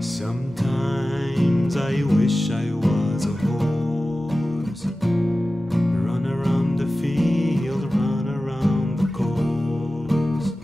Sometimes I wish I was a horse. Run around the field, run around the course.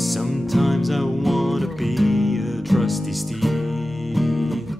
Sometimes I wanna be a trusty steed.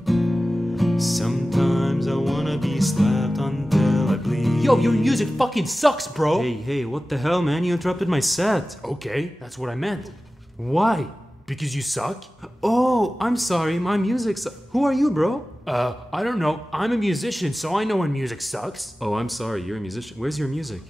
Sometimes I wanna be slapped until I bleed. Yo, your music fucking sucks, bro. Hey, hey, what the hell, man? You interrupted my set. Okay, that's what I meant. Why? Because you suck? Oh, I'm sorry, my music su- Who are you, bro? Uh, I don't know. I'm a musician, so I know when music sucks. Oh, I'm sorry, you're a musician. Where's your music?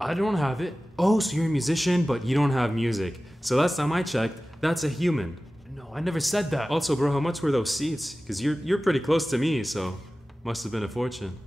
I don't have it. Oh, so you're a musician, but you don't have music. So last time I checked, that's a human. No, I never said that. Also, bro, how much were those seats? Because you're you're pretty close to me, so must have been a fortune.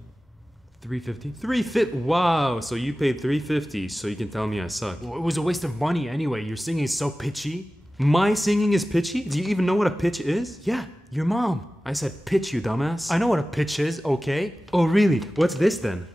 350. Three fit. Wow. So you paid three fifty, so you can tell me I suck. Well, it was a waste of money anyway. Your singing is so pitchy. My singing is pitchy. Do you even know what a pitch is? Yeah, your mom. I said pitch, you dumbass. I know what a pitch is, okay? Oh, really? What's this then?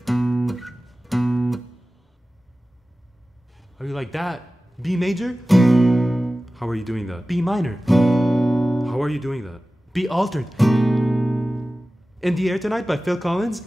Are you like that? B major? How are you doing that? B minor? How are you doing that? B altered? In the Air Tonight by Phil Collins?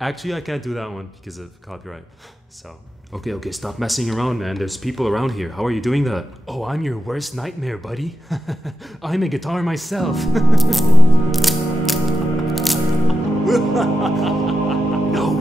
Actually, I can't do that one because of copyright. So. Okay, okay, stop messing around, man. There's people around here. How are you doing that? Oh, I'm your worst nightmare, buddy. I'm a guitar myself. no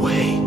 way.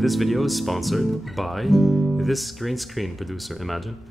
This video is sponsored by this green screen producer, imagine.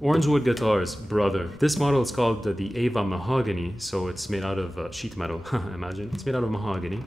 Orangewood Guitars, brother. This model is called the, the Ava Mahogany, so it's made out of uh, sheet metal, imagine. It's made out of mahogany,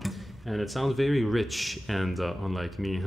and it sounds very rich and uh, unlike me.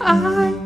I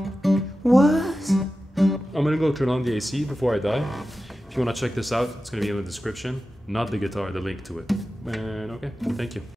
was. I'm gonna go turn on the AC before I die. If you wanna check this out, it's gonna be in the description. Not the guitar, the link to it. And okay, thank you.